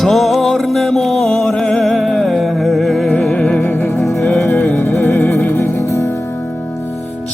Чорне море.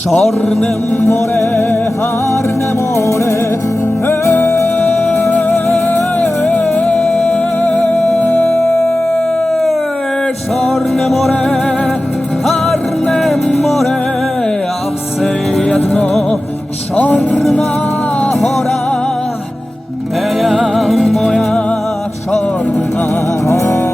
Чорне море,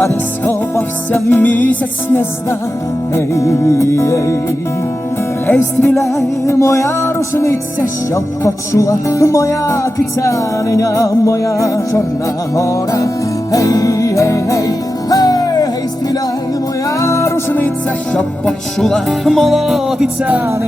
а де сховався місяць не зна, ей, ей, ей, стріляй, моя рушниця, що почула, моя кицяниня, моя чорна гора, ей, ей, ей, ей, ей, стріляй, моя рушниця, що почула, молодиця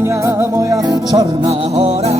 моя чорна гора.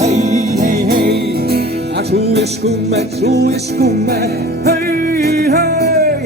Гей, гей, гей, а чуєш куме, чуєш куме,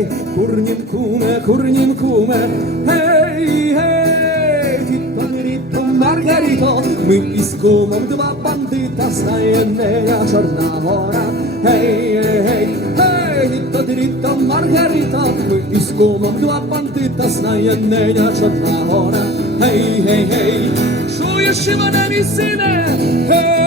гей, курнім куме, курнім куме, гей, гей, тіто, ріто, Маргарито, ми із кумом два бандита, знає нея чорна гора, гей, гей, гей, гей, тіто, ріто, Маргарито, ми із кумом два бандита, знає нея чорна гора, гей, гей, гей, чуєш і мене, мій сине, гей,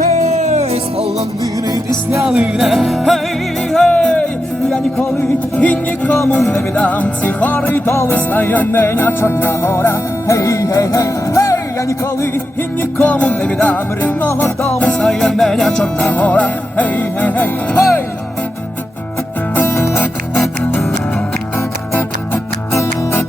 гей, з полонини пісня лине, гей, я ніколи і нікому не віддам ці гори, доли знає неня чорна гора, гей, гей, гей, гей, я ніколи і нікому не віддам рідного дому, знає неня чорна гора, гей, гей, гей, гей.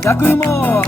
Дякуємо!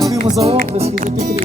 Дякуємо за оплески, за підтримку.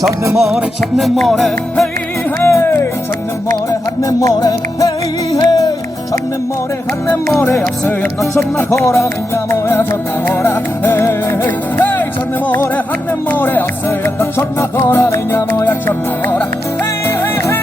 Чорне море, чорне море, гей, гей, чорне море, гарне море, гей, гей, чорне море, гарне море, а все одно чорна гора, мене моя чорна гора, гей, гей, чорне море, гарне море, а все одно чорна гора, мене моя чорна гора, гей, гей, гей.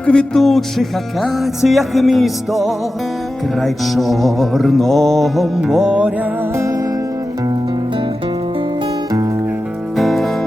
В квітучих акаціях місто, край Чорного моря.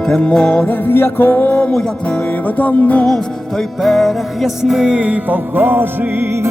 Те море, в якому я плив тонув, той берег ясний, погожий,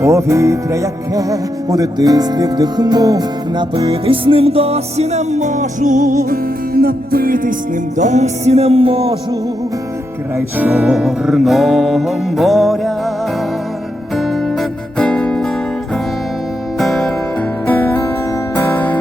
повітря, яке у дитинстві вдихнув, напитись ним досі не можу, напитись ним досі не можу, край Чорного моря.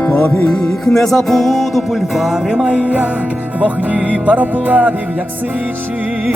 Повік не забуду бульвари маяк, вогні пароплавів, як сичі,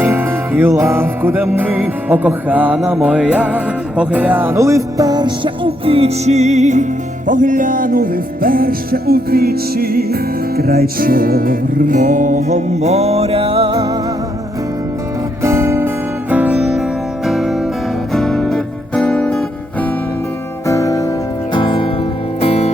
і лавку, де ми, о кохана моя, поглянули вперше у вічі, поглянули вперше у вічі, край Чорного моря.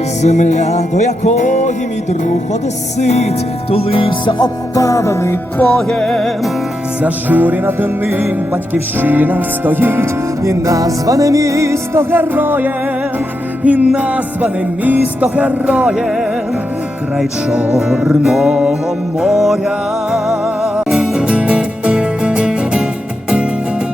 Земля, до якої мій друг одесит, тулився опалений боєм, зажурі над ним батьківщина стоїть, і назване місто героєм, і назване місто героєм, край Чорного моря.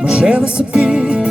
Жили собі,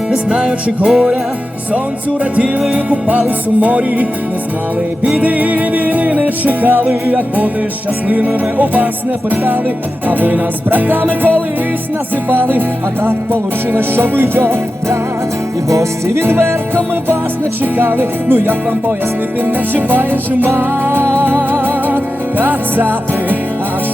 не знаючи горя, сонцю раділи, купались у морі, не знали біди, війни не чекали, як бути щасливими, у вас не питали, а ви нас братами колись називали, а так получилось, що ви йо брат, і гості відверто ми вас не чекали. Ну як вам пояснити, не вживаючи мат. Кацапи, а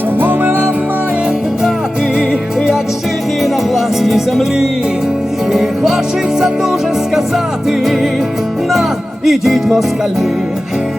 чому ми вам маємо питати, як жити на власній землі? І хочеться дуже сказати, на ідіть москалі.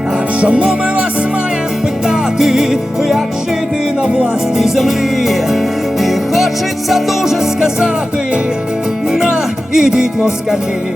А чому ми вас маємо питати, як жити на власній землі? І хочеться дуже сказати, на ідіть москалі.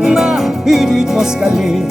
На ідіть москалі.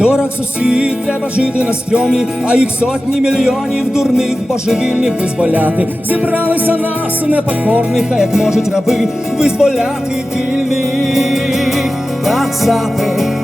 Ворог сусід, треба жити на стрьомі, а їх сотні мільйонів дурних божевільних визволяти. Зібралися нас, непокорних, а як можуть раби, визволяти вільних. Кацапи,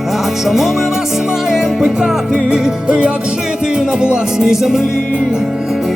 а чому ми вас маємо питати, як жити на власній землі?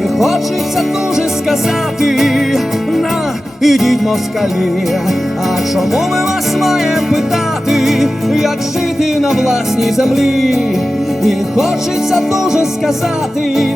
І хочеться дуже сказати, на ідіть москалі. А чому ми вас маємо питати, як жити на власній землі? І хочеться дуже сказати,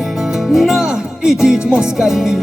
на ідіть москалі.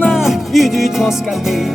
На ідіть москалі.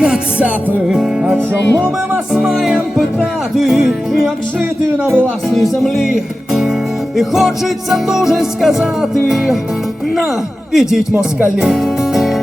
Кацапи, а чому ми вас маємо питати, як жити на власній землі? І хочеться дуже сказати, на, ідіть москалі.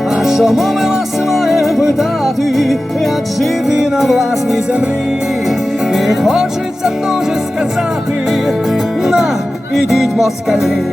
А чому ми вас маємо питати, як жити на власній землі? І хочеться дуже сказати, на, ідіть москалі.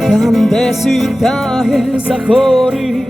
Там, де світає за гори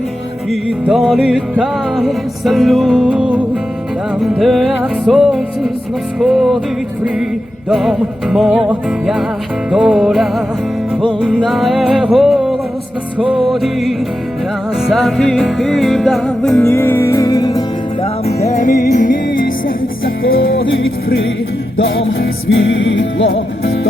і долітає салют, там, де як сонце знов сходить фрідом, моя доля, вона є голос на сході, на в вдалині, там, де мій місяць заходить фрідом, світло в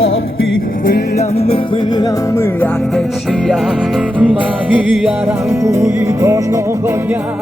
хвилями, хвилями, як течія, магія ранку і кожного дня,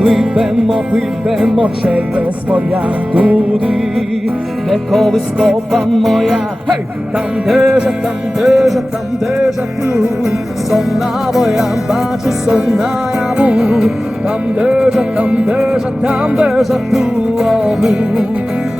пливемо, пливемо через моря туди, де колискова моя, гей, там де же, там де же, там де же плю, сонна моя, бачу сонна я буду, там де же, там де же, там де же плю,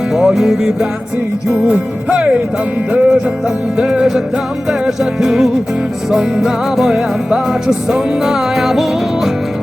твою вібрацію, гей, там де же, там де же, там де же ту, сонна моя, бачу сонна я бу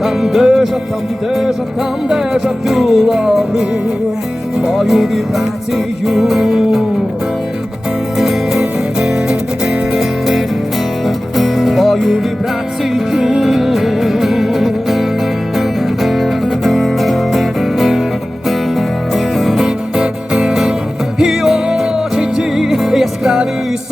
там де же, там де же, там де же ту ловлю твою вібрацію. Твою вібрацію.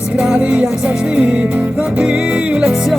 Яскраві, як завжди, надивляться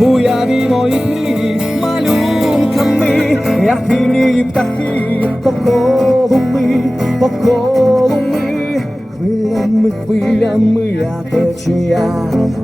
у яві моїх мрій малюнками, як вільні птахи, по колу ми, по колу ми. Хвилями, хвилями, я течія,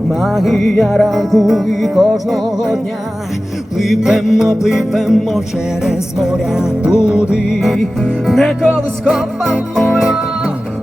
магія ранку і кожного дня. Пливемо, пливемо через моря туди, не колискова моя,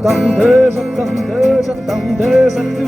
там де же, там де же, там де же ти,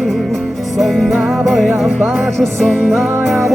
сонна моя, бачу, сонна я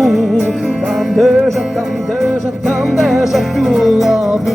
там де же, там де же, там де же ти ловлю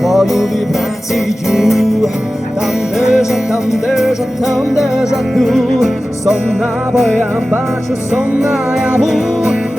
твою вібрацію, там де же, там де же, там де же ти, сонна моя, бачу, сонна я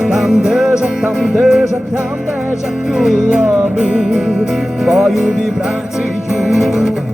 там де же, там де же, там де же ти ловлю твою вібрацію.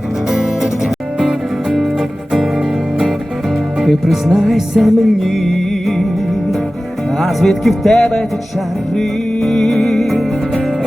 Ти признайся мені, а звідки в тебе ті чари?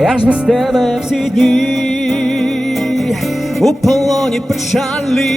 Я ж без тебе всі дні у полоні печалі,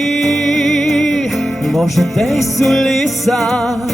може, десь у лісах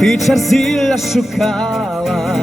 ти чарзілля шукала,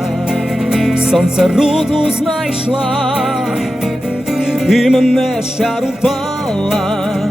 сонце руту знайшла і мене щарувала.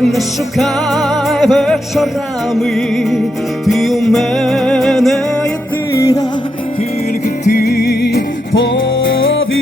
Не шукай вечорами, ти у мене єдина, тільки ти повір,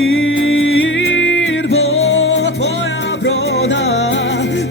бо твоя врода,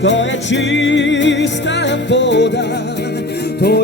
то є чистая вода,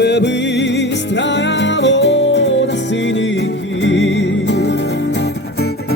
є бистрая вода синіх гір.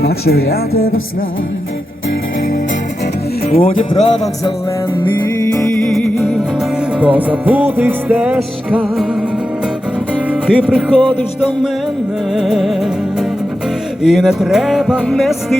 Бачив я тебе в снах у дібровах зелений, по забутих стежках, ти приходиш до мене, і не треба нести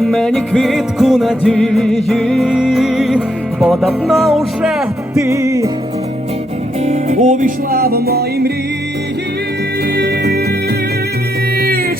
мені квітку надії, бо давно уже ти увійшла в мої мрії,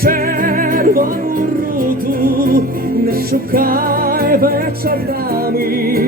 червону руту не шукай вечорами,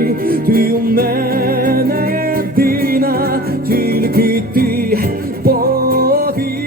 ти у мене єдина, тільки ти. Повір,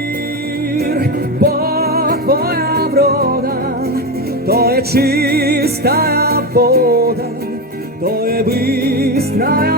бо твоя врода, то є чиста вода, то є бистрая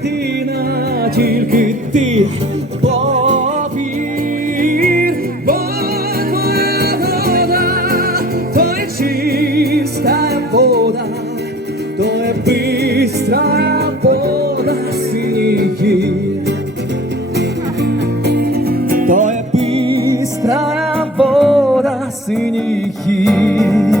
вода синіх гір.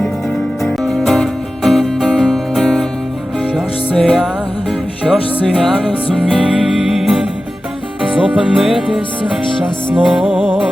Що ж це я, що ж це я не зумів зупинитися вчасно,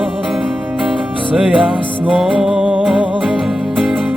все ясно,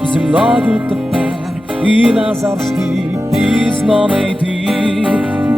зі мною тепер і назавжди пізно не йди,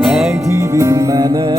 не йди від мене.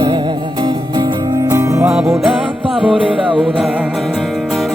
Пабода, паборіда, ода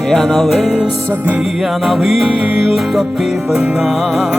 Я налию собі, я налию тобі вина.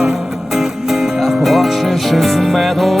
А хочеш із меду?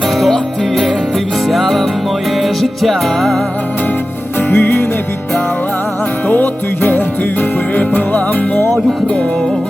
Хто ти є, ти взяла моє життя І не віддала, хто ти є, ти випила мою кров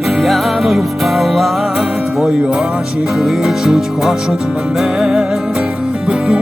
і п'яною впала, твої очі кличуть, хочуть мене,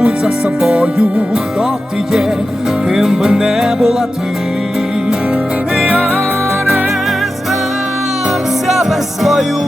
ведуть за собою, хто ти є, ким би не була ти. Я не здамся без свою.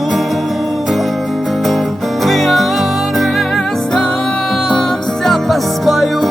Я не здамся без свою.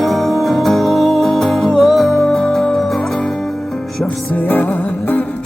Що ж це я,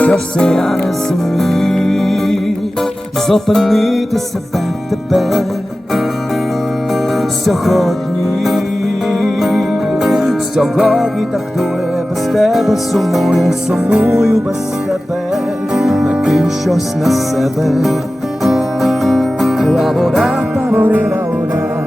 що ж це я не зумів зупинити себе тебе сьогодні, сьогодні так дує без тебе сумую, сумую без тебе, накинь щось на себе. Лабора, паворіла, ура,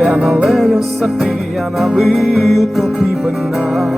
я налию собі, я налию тобі вина.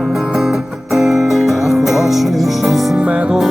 А хочеш із меду?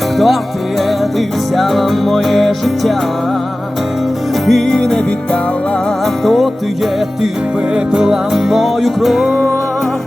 Хто ти є, ти взяла моє життя віддала, хто ти є, ти випила мою кров.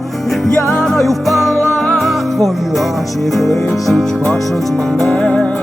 П'яною впала, твої очі кличуть, хочуть мене.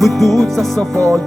Ведуть за собою,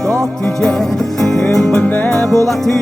хто ти є, ким би не була ти.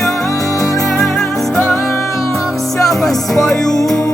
Я не здамся без свою.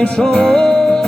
знайшов,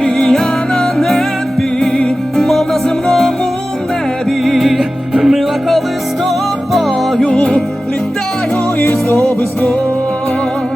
і я на небі, мов на земному небі, мила, коли з тобою літаю і знову знов,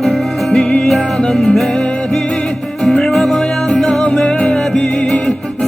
і я на небі, мила моя на небі,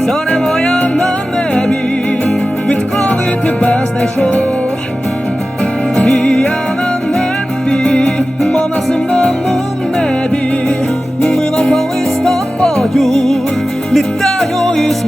зоря моя на небі, відколи тебе знайшов.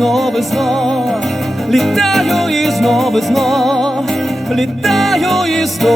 Літаю і знов, літаю і знову знов, літаю і знов,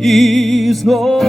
і знов.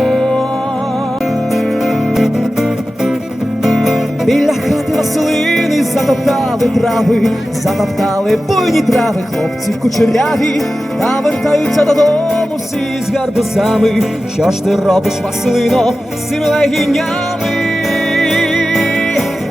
Біля хати Василини затоптали трави, затоптали буйні трави, хлопці кучеряві, та вертаються додому всі з гарбузами. Що ж ти робиш, Василино, з цими легінями?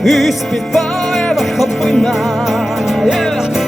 І співає верховина,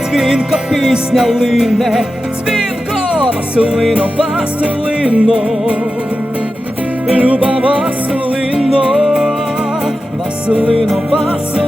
дзвінко пісня лине, дзвінко, Василино, Василино. Люба Василино, Василино, Василино,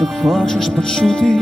що хочеш почути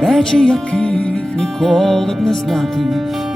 речі, яких ніколи б не знати,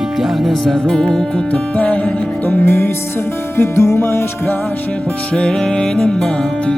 і тягне за руку тебе до місця, де думаєш краще очей не мати.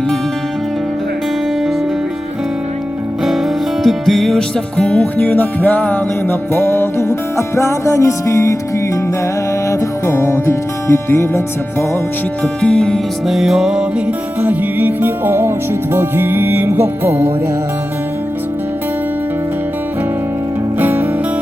Ти дивишся в кухню на крани, на воду, а правда ні звідки не виходить, і дивляться в очі тобі знайомі, а їхні очі твоїм говорять.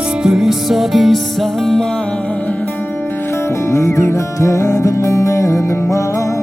Спи собі сама, коли біля тебе мене нема,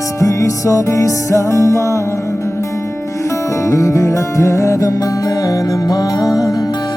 спи собі сама коли біля тебе мене нема,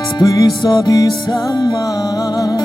спи собі сама,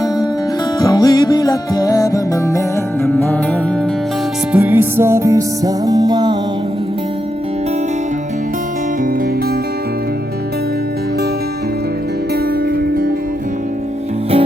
коли біля тебе мене нема, спи собі сама.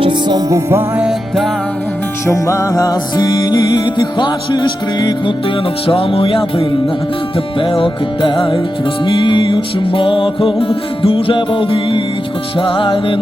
Часом буває так, що в магазині ти хочеш крикнути, но в чому я винна, тебе окидають розміючим оком, дуже болить, хоча й не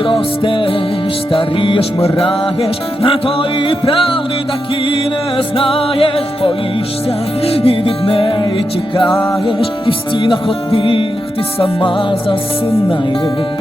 ти ростеш, старієш, мираєш, на тої правди так і не знаєш, боїшся і від неї тікаєш, і в стінах одних ти сама засинаєш.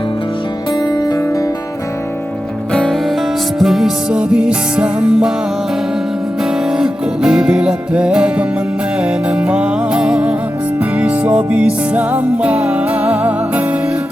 Спи собі сама, коли біля тебе мене нема, спи собі сама,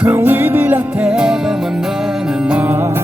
коли біля тебе мене нема,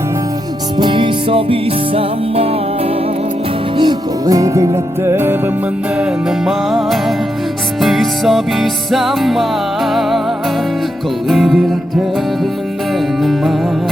спи собі сама, коли біля тебе мене нема, спи собі сама, коли біля тебе мене нема.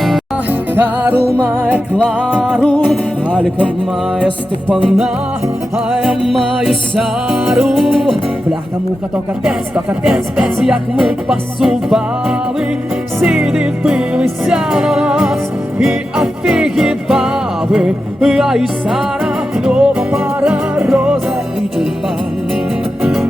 Карл має Клару, Алька має Степана, а я маю Сару. Бляха муха, то капець, то капець, спець, як ми пасували, всі дивилися на нас і офігівали. Я і Сара, кльова пара, роза і тюльпан.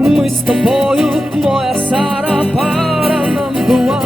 Ми з тобою, моя Сара, пара нам була.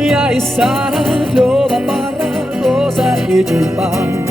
Я і Сара, кльова пара, роза і тюльпан.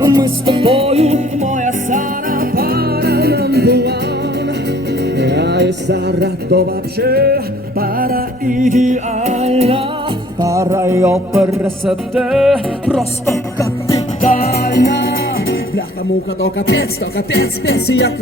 Ми з тобою, моя Сара, Я і Сара, то вообще пара ідеальна, пара його пересете, просто капітальна. Бляха, муха, то капець, то капець, спець, як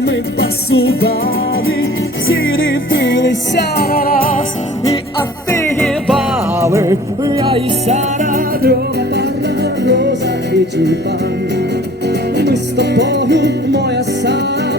всі дивилися на нас і офігівали. Я і Сара, друга пара, роза і тюльпан. Ми з тобою, моя Сара,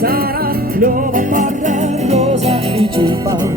Сара, кльова пара, роза і тюльпан.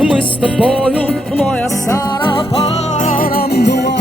Ми з тобою, моя Сара Парандуа.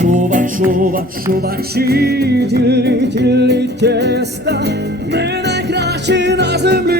Чува, чува, чувачі, тілі, тілі теста, ми найкращі на землі,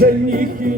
невеста.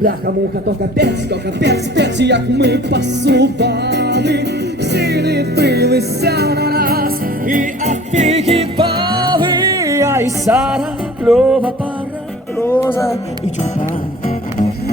Бляха, муха, то капець, то капець, спець, як ми пасували, всі дивилися на нас і офігівали, а Сара, кльова пара, роза і тюльпан.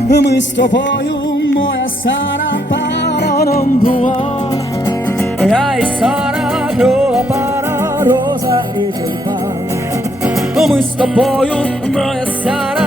Ми з тобою, моя Сара, параном була. Я і Сара, кльова пара, роза і тюльпан. Ми з тобою, моя Сара,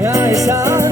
Я і Сара,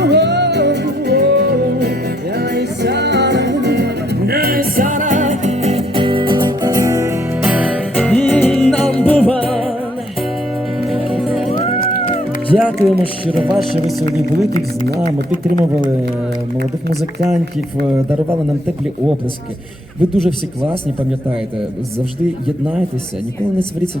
Дякуємо щиро вас, що ви сьогодні були тут з нами, підтримували е, молодих музикантів, е, дарували нам теплі оплески. Ви дуже всі класні, пам'ятаєте. Завжди єднайтеся, ніколи не сваріться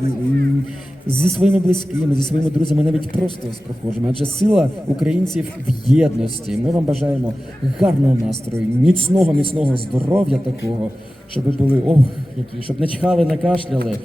зі своїми близькими, зі своїми друзями, навіть просто з прохожими. Адже сила українців в єдності. Ми вам бажаємо гарного настрою, міцного, міцного здоров'я такого, щоб ви були ох, які, щоб не чхали, не кашляли.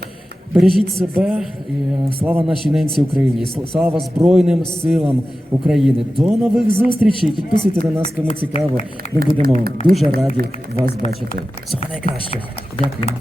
Бережіть себе і е, слава нашій ненці Україні, слава Збройним силам України. До нових зустрічей. Підписуйте на нас, кому цікаво. Ми будемо дуже раді вас бачити. Всього найкращого. Дякуємо.